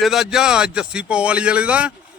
ਇਹਦਾ ਜਹਾਜ਼ ਜੱਸੀ ਪੋ ਵਾਲੀ ਵਾਲੇ ਦਾ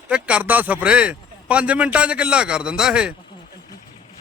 ਤੇ ਕਰਦਾ ਸਪਰੇ 5 ਮਿੰਟਾਂ 'ਚ ਕਿੱਲਾ ਕਰ ਦਿੰਦਾ ਇਹ।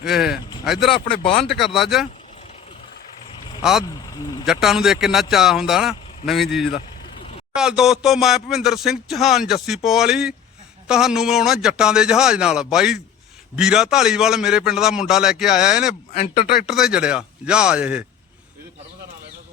ਇਹ, ਇਧਰ ਆਪਣੇ ਬਾਹਨ 'ਚ ਕਰਦਾ ਅੱਜ। ਆ ਜੱਟਾਂ ਨੂੰ ਦੇਖ ਕਿੰਨਾ ਚਾਹ ਹੁੰਦਾ ਨਾ, ਨਵੀਂ ਚੀਜ਼ ਦਾ। ਹਾਲ ਦੋਸਤੋ, ਮੈਂ ਭਵਿੰਦਰ ਸਿੰਘ ਚੌਹਾਨ ਜੱਸੀ ਪੋ ਵਾਲੀ। ਤੁਹਾਨੂੰ ਮਿਲਾਉਣਾ ਜੱਟਾਂ ਦੇ ਜਹਾਜ਼ ਨਾਲ। ਬਾਈ ਵੀਰਾ ਢਾਲੀਵਾਲ ਮੇਰੇ ਪਿੰਡ ਦਾ ਮੁੰਡਾ ਲੈ ਕੇ ਆਇਆ, ਇਹਨੇ ਇੰਟਰ ਟਰੈਕਟਰ ਤੇ ਜੜਿਆ ਜਹਾਜ਼ ਇਹ।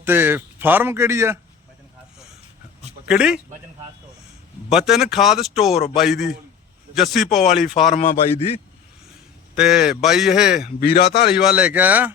ਤੇ ਫਾਰਮ ਕਿਹੜੀ ਆ? ਕਿਹੜੀ? ਬਚਨ ਖਾਦ ਸਟੋਰ ਬਾਈ ਦੀ, ਜੱਸੀ ਪੋ ਵਾਲੀ ਫਾਰਮ ਆ ਬਾਈ ਦੀ। ਤੇ ਬਾਈ ਇਹ ਵੀਰਾ ਧਾਲੀਵਾਲ ਲੈ ਕੇ ਆਇਆ।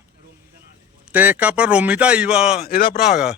ਤੇ ਇੱਕ ਆਪਣਾ ਰੋਮੀ ਢਾਲੀਵਾਲ ਇਹਦਾ ਭਰਾ ਹੈਗਾ,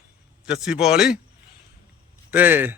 ਜੱਸੀ ਪੋ ਵਾਲੀ। ਤੇ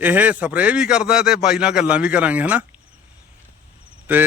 ਇਹ ਸਪਰੇਅ ਵੀ ਕਰਦਾ ਤੇ ਬਾਈ ਨਾਲ ਗੱਲਾਂ ਵੀ ਕਰਾਂਗੇ, ਹਨਾ? ਤੇ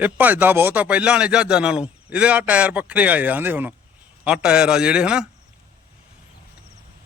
ਇਹ ਭੱਜਦਾ ਬਹੁਤ ਆ, ਪਹਿਲਾਂ ਵਾਲੇ ਜਹਾਜ਼ਾਂ ਨਾਲੋਂ। ਇਹਦੇ ਆ ਟਾਇਰ ਵੱਖਰੇ ਆਏ ਆਂਦੇ ਹੁਣ। ਆ ਟਾਇਰ ਆ ਜਿਹੜੇ, ਹਨਾ?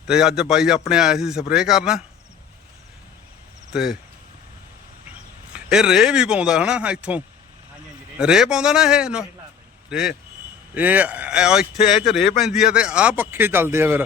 ਤੇ ਅੱਜ ਬਾਈ ਆਪਣੇ ਆਏ ਸੀ ਸਪਰੇਅ ਕਰਨਾ। ਤੇ ਇਹ ਰੇ ਵੀ ਪਾਉਂਦਾ ਹਨਾ ਇੱਥੋਂ। ਰੇ ਪਾਉਂਦਾ ਨਾ ਇਹ? ਰੇ। ਇਹ ਇੱਥੇ ਇਹ ਚ ਰੇ ਪੈਂਦੀ ਆ ਤੇ ਆਹ ਪੱਖੇ ਚੱਲਦੇ ਆ ਫਿਰ।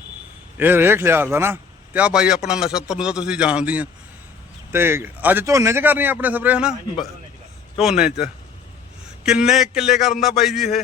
ਇਹ ਰੇ ਖਿਲਾਰਦਾ ਨਾ। ਤੇ ਆ ਬਾਈ ਆਪਣਾ ਨਛੱਤਰ ਨੂੰ ਤਾਂ ਤੁਸੀਂ ਜਾਣਦੀ ਆ। ਤੇ ਅੱਜ ਝੋਨੇ 'ਚ ਕਰਨੀ ਆ ਆਪਣੇ ਸਪਰੇਅ ਹਨਾ? ਝੋਨੇ 'ਚ ਕਿੰਨੇ ਕਿੱਲੇ ਕਰਨ ਦਾ ਬਾਈ ਜੀ ਇਹ?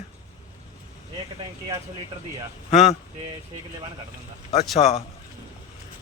ਇੱਕ ਟੈਂਕੀ 800 ਲੀਟਰ ਦੀ ਆ। ਹਾਂ। ਤੇ 6 ਕਿੱਲੇ ਬਣ ਕੱਢ ਦਿੰਦਾ। ਅੱਛਾ।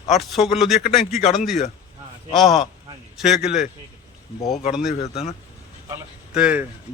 800 ਕਿਲੋ ਦੀ ਇੱਕ ਟੈਂਕੀ ਕੱਢਣ ਦੀ ਆ। ਆਹਾ ਹਾਂਜੀ। 6 ਕਿੱਲੇ। ਬਹੁਤ ਦੀ ਫਿਰ ਤਾਂ ਨਾ। ਤੇ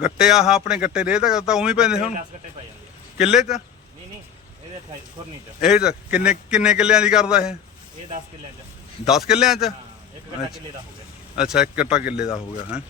ਗੱਟੇ ਆਹ ਆਪਣੇ ਗੱਟੇ ਰੇ ਤਾਂ ਤਾਂ ਉਵੇਂ ਹੀ ਪੈਂਦੇ ਹੁਣ। 10 ਗੱਟੇ ਪੈ ਜਾਂਦੇ ਆ। ਕਿੱਲੇ 'ਚ? ਨਹੀਂ ਨਹੀਂ ਇਹਦੇ ਥਾਈ ਖੁਰਨੀ ਚ। ਇਹ 'ਚ ਕਿੰਨੇ ਕਿੰਨੇ ਕਿੱਲਿਆਂ ਦੀ ਕਰਦਾ ਇਹ? ਇਹ 10 ਕਿੱਲੇ ਚ। 10 ਕਿੱਲਿਆਂ 'ਚ? ਹਾਂ ਇੱਕ ਗੱਟਾ ਕਿੱਲੇ ਦਾ ਹੋ ਗਿਆ। ਅੱਛਾ ਇੱਕ ਕੱਟਾ ਕਿੱਲੇ ਦਾ ਹੋ ਗਿਆ ਹੈ।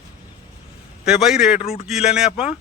ਤੇ ਬਾਈ ਰੇਟ ਰੂਟ ਕੀ ਲੈਨੇ ਆਪਾਂ?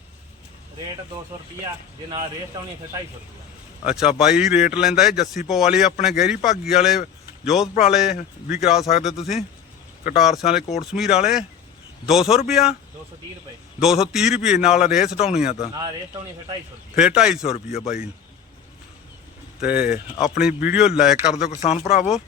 ਰੇਟ 200 ਰੁਪਿਆ ਜੇ ਨਾਲ ਰੇਸ ਆਉਣੀ ਫਿਰ 250 ਰੁਪਿਆ ਅੱਛਾ ਬਾਈ ਰੇਟ ਲੈਂਦਾ ਇਹ ਜੱਸੀ ਪੋ ਵਾਲੀ ਆਪਣੇ ਗਹਿਰੀ ਭਾਗੀ ਵਾਲੇ ਜੋਧਪੁਰ ਵਾਲੇ ਵੀ ਕਰਾ ਸਕਦੇ ਤੁਸੀਂ? ਕਟਾਰਸਾਂ ਵਾਲੇ ਕੋਟ ਸਮੀਰ ਵਾਲੇ 200 ਰੁਪਿਆ 230 ਰੁਪਏ। 230 ਰੁਪਏ ਨਾਲ ਰੇਸ ਹਟਾਉਣੀ ਆ ਤਾਂ। ਨਾਲ ਰੇਸ ਆਉਣੀ ਫਿਰ 250 ਰੁਪਏ ਫਿਰ 250 ਰੁਪਏ ਬਾਈ। ਤੇ ਆਪਣੀ ਵੀਡੀਓ ਲਾਈਕ ਕਰ ਦਿਓ ਕਿਸਾਨ ਭਰਾਵੋ।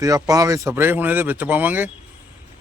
ਤੇ ਆਪਾਂ ਵੇ ਸਪਰੇ ਹੁਣ ਇਹਦੇ ਵਿੱਚ ਪਾਵਾਂਗੇ।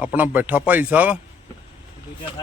ਆਪਣਾ ਬੈਠਾ ਭਾਈ ਸਾਹਿਬ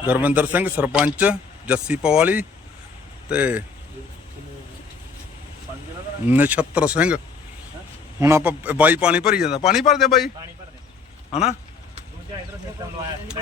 ਗੁਰਵਿੰਦਰ ਸਿੰਘ ਸਰਪੰਚ ਜੱਸੀ ਪਵਾਲੀ ਤੇ ਨਛੱਤਰ ਸਿੰਘ। ਹੁਣ ਆਪਾਂ ਬਾਈ ਪਾਣੀ ਭਰੀ ਜਾਂਦਾ। ਪਾਣੀ ਭਰਦੇ ਬਾਈ। ਪਾਣੀ ਹਨਾ?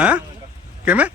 ਹੈ? ਕਿਵੇਂ?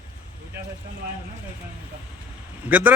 ਕਿੱਧਰ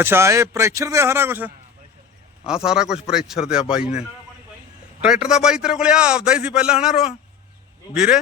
ਅੱਛਾ, ਇਹ ਪ੍ਰੈਸ਼ਰ ਤੇ ਸਾਰਾ ਕੁਝ ਆ ਸਾਰਾ ਕੁਝ ਪ੍ਰੈਸ਼ਰ ਤੇ ਆ ਬਾਈ ਨੇ। ਟਰੈਕਟਰ ਦਾ ਬਾਈ ਤੇਰੇ ਕੋਲੇ ਆ, ਆਪਦਾ ਹੀ ਸੀ ਪਹਿਲਾਂ, ਹਨਾ ਰੋ ਵੀਰੇ?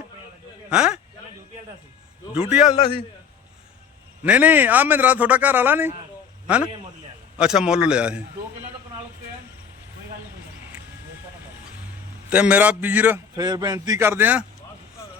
ਹੈ? ਡਿਊਟੀ ਸੀ ਵਾਲਾ ਸੀ? ਨਹੀਂ ਨਹੀਂ, ਆ ਮਹਿੰਦਰਾ ਤੁਹਾਡਾ ਘਰ ਵਾਲਾ ਨਹੀਂ? ਹਨ? ਅੱਛਾ, ਮੁੱਲ ਲਿਆ ਇਹ। 2 ਕਿਲੋ ਦਾ ਕਨਾਲ ਉੱਤੇ ਹੈ ਕੋਈ ਗੱਲ ਨਹੀਂ ਤੇ ਮੇਰਾ ਵੀਰ ਫੇਰ ਬੇਨਤੀ ਕਰਦੇ ਆ।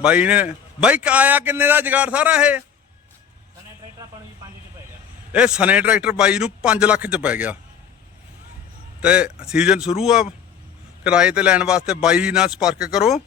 ਬਾਈ ਨੇ ਬਾਈ ਆਇਆ ਕਿੰਨੇ ਦਾ ਜਗਾੜ ਸਾਰਾ ਇਹ? ਸਨੇ ਟਰੈਕਟਰ ਆਪਾਂ ਨੂੰ 5 ਚ ਪੈ ਗਿਆ ਇਹ ਸਨੇ ਟਰੈਕਟਰ ਬਾਈ ਨੂੰ 5 ਲੱਖ ਚ ਪੈ ਗਿਆ। ਤੇ ਸੀਜ਼ਨ ਸ਼ੁਰੂ ਆ। ਕਿਰਾਏ ਤੇ ਲੈਣ ਵਾਸਤੇ ਬਾਈ ਨਾਲ ਸੰਪਰਕ ਕਰੋ।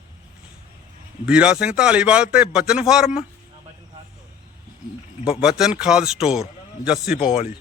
ਵੀਰਾ ਸਿੰਘ ਢਾਲੀਵਾਲ ਤੇ ਬਚਨ ਫਾਰਮ। ਬਚਨ ਬਚਨ ਖਾਦ ਸਟੋਰ। ਜੱਸੀ ਪੋ ਵਾਲੀ।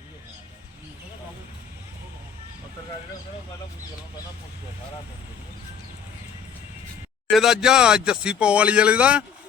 ਇਹਦਾ ਜਹਾਜ਼ ਜੱਸੀ ਪੋ ਵਾਲੀ ਵਾਲੇ ਦਾ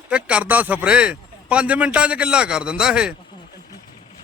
ਤੇ ਕਰਦਾ ਸਪਰੇ। 5 ਮਿੰਟਾਂ 'ਚ ਕਿੱਲਾ ਕਰ ਦਿੰਦਾ ਇਹ।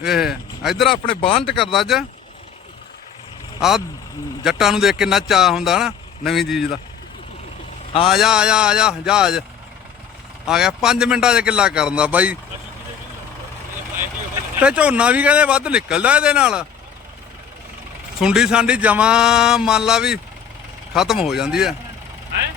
ਇਹ, ਇਧਰ ਆਪਣੇ ਬਾਹਨ 'ਚ ਕਰਦਾ ਅੱਜ। ਆ ਜੱਟਾਂ ਨੂੰ ਦੇਖ ਕਿੰਨਾ ਚਾਹ ਹੁੰਦਾ ਨਾ, ਨਵੀਂ ਚੀਜ਼ ਦਾ। ਆ ਜਾ ਆ ਜਾ ਆ ਜਾ, ਜਹਾਜ਼। ਆ ਗਿਆ 5 ਮਿੰਟਾਂ 'ਚ ਕਿੱਲਾ ਕਰਨ ਦਾ ਬਾਈ। ਤੇ ਝੋਨਾ ਵੀ ਕਹਿੰਦੇ ਵੱਧ ਨਿਕਲਦਾ ਇਹਦੇ ਨਾਲ। ਸੁੰਡੀ ਸਾਂਡੀ ਜਮਾ ਮੰਨ ਲਾ ਵੀ ਖਤਮ ਹੋ ਜਾਂਦੀ ਹੈ। ਹੈ?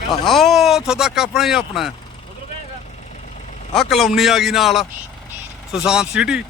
ਬਸ ਉਹ ਉੱਥੋਂ ਤੱਕ ਆਪਣਾ ਹੀ ਆਪਣਾ ਆ ਕਲੋਨੀ ਆ ਗਈ ਨਾਲ ਸੁਸ਼ਾਂਤ ਸਿਟੀ।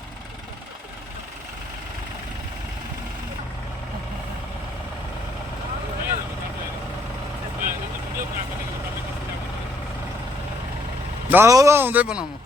ਦਾ ਉਹਦਾ ਆਉਂਦੇ ਬਣਾਵਾਂ।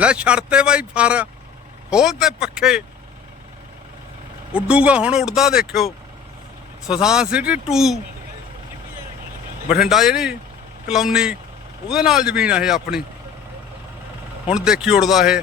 ਲੈ ਛੜਤੇ ਬਾਈ ਫਰ ਖੋਲ ਤੇ ਪੱਖੇ। ਉੱਡੂਗਾ, ਹੁਣ ਉੱਡਦਾ ਦੇਖਿਓ। ਸੁਸ਼ਾਂਤ ਸਿਟੀ 2 ਬਠਿੰਡਾ ਜਿਹੜੀ ਕਲੋਨੀ, ਉਹਦੇ ਨਾਲ ਜ਼ਮੀਨ ਆ ਇਹ ਆਪਣੀ। ਹੁਣ ਦੇਖੀ ਉੜਦਾ ਇਹ।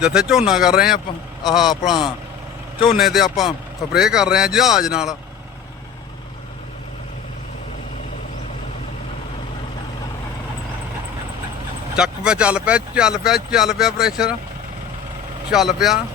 ਜਿੱਥੇ ਝੋਨਾ ਕਰ ਰਹੇ ਆ ਆਪਾਂ, ਆਹ ਆਪਣਾ ਝੋਨੇ ਤੇ ਆਪਾਂ ਸਪਰੇਅ ਕਰ ਰਹੇ ਆ ਜਹਾਜ਼ ਨਾਲ। ਚੱਕ ਪਿਆ, ਚੱਲ ਪਿਆ ਚੱਲ ਪਿਆ ਚੱਲ ਪਿਆ ਪ੍ਰੈਸ਼ਰ ਚੱਲ ਪਿਆ।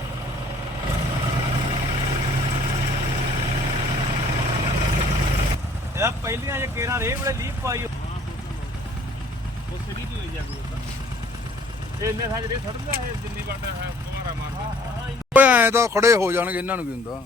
ਲੈ ਪਹਿਲੀਆਂ ਜੇ ਕੇਰਾਂ ਰੇ ਬੜੇ ਲੀਪ ਪਾਈ ਉਹ ਸਿੱਧੀ ਜੀ ਹੋਈ ਜਾਂਦੀ ਉਹ ਇਹ ਇੰਨੇ ਸਾਜਰੇ ਸੜਦਾ ਹੈ ਜਿੰਨੀ ਵੱਡਾ ਹੈ ਦੁਬਾਰਾ ਮਾਰਦਾ ਓਏ ਐ ਤਾਂ ਖੜੇ ਹੋ ਜਾਣਗੇ ਇਹਨਾਂ ਨੂੰ ਕੀ ਹੁੰਦਾ?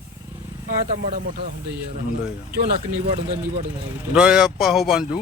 ਆ ਤਾਂ ਮਾੜਾ ਮੋਟਾ ਹੁੰਦਾ ਹੀ ਯਾਰ ਹੁੰਦੇ ਝੋਨਾ ਕਿੰਨੀ ਵਾਰ ਹੁੰਦਾ ਨਹੀਂ ਵਾਰ ਹੁੰਦਾ ਰੋਏ ਆਪਾਂ ਉਹ ਬਣ ਜੂ।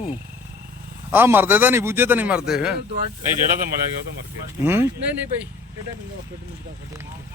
ਆ ਮਰਦੇ ਤਾਂ ਨਹੀਂ ਬੂਝੇ ਤਾਂ ਨਹੀਂ ਮਰਦੇ ਹੈ ਨਹੀਂ ਜਿਹੜਾ ਤਾਂ ਮਰਿਆ ਗਿਆ ਉਹ ਤਾਂ ਮਰ ਗਿਆ। ਹੂੰ? ਨਹੀਂ ਨਹੀਂ ਭਾਈ ਇਹਦਾ ਨਹੀਂ ਉਹ ਫਿੱਟ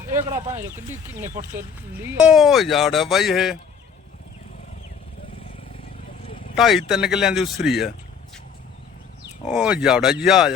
ਇਹ ਕਿਹੜਾ ਭਾਂ ਜੋ ਕਿੰਨੀ ਕਿੰਨੇ ਫੁੱਟ ਤੋਂ ਲੀ ਓ ਯਾਰ ਬਾਈ ਇਹ ਢਾਈ ਤਿੰਨ ਕਿੱਲਿਆਂ ਦੀ ਉਸਰੀ ਆ। ਉਹ ਜਾੜਾ ਜਹਾਜ਼।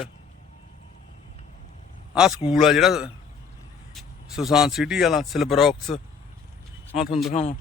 ਆ ਸਕੂਲ ਆ ਜਿਹੜਾ ਸੁਸਾਨ ਸਿਟੀ ਵਾਲਾ, ਸਿਲਬਰੌਕਸ। ਆ ਤੁਹਾਨੂੰ ਦਿਖਾਵਾਂ।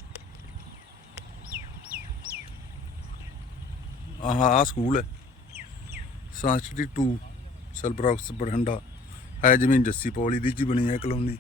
ਆਹ ਆ ਸਕੂਲ ਹੈ ਸੁਸਾਨ ਸਿਟੀ 2 ਸਿਲਬਰੌਕਸ, ਬਠਿੰਡਾ। ਹੈ ਜ਼ਮੀਨ ਜੱਸੀ ਪੌਲੀ ਦੀ ਜੀ ਬਣੀ ਹੈ ਕਲੋਨੀ।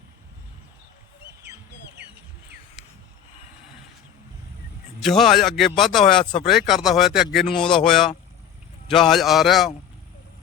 ਜਹਾਜ਼ ਅੱਗੇ ਵੱਧਦਾ ਹੋਇਆ, ਸਪਰੇਅ ਕਰਦਾ ਹੋਇਆ ਤੇ ਅੱਗੇ ਨੂੰ ਆਉਂਦਾ ਹੋਇਆ ਜਹਾਜ਼ ਆ ਰਿਹਾ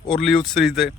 ਉਰਲੀ ਉਤਸਰੀ ਤੇ।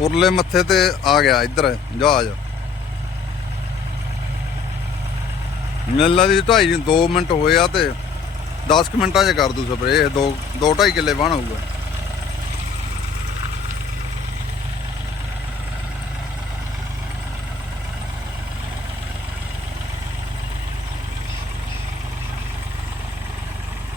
ਉਰਲੇ ਮੱਥੇ ਤੇ ਆ ਗਿਆ ਇੱਧਰ ਜਹਾਜ਼। ਮੇਲਾ ਦੀ ਢਾਈ 2 ਮਿੰਟ ਹੋਏ ਆ ਤੇ 10 ਕੁ ਮਿੰਟਾਂ 'ਚ ਕਰ ਦੂ ਸਪਰੇਅ 2 2 2.5 ਕਿੱਲੇ ਵਾਹਣ ਹੋਊਗਾ।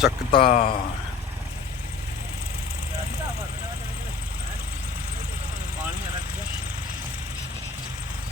ਚੱਕਤਾ।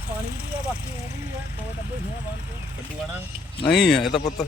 ਪਾਣੀ ਦੀ ਆ ਬਾਕੀ ਉਹ ਵੀ ਹੈ ਦੋ ਡੱਬੇ ਸੀ ਬਾਹਰ ਤੋਂ ਕੱਢੂ ਆਣਾ ਨਹੀਂ ਹੈ ਇਹ ਤਾਂ ਪੁੱਤ,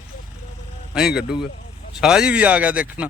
ਐਂ ਕੱਢੂਗਾ ਸ਼ਾਹ ਜੀ ਵੀ ਆ ਗਿਆ ਦੇਖਣਾ।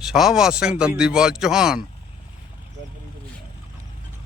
ਸ਼ਾਹਵਾਜ ਸਿੰਘ ਦੰਦੀਵਾਲ ਚੌਹਾਨ।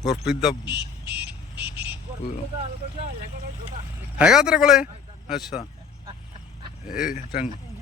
ਗੁਰਪ੍ਰੀਤ ਦਾ ਹੈਗਾ ਤੇਰੇ ਕੋਲੇ? ਅੱਛਾ। ਇਹ ਚੰਗਾ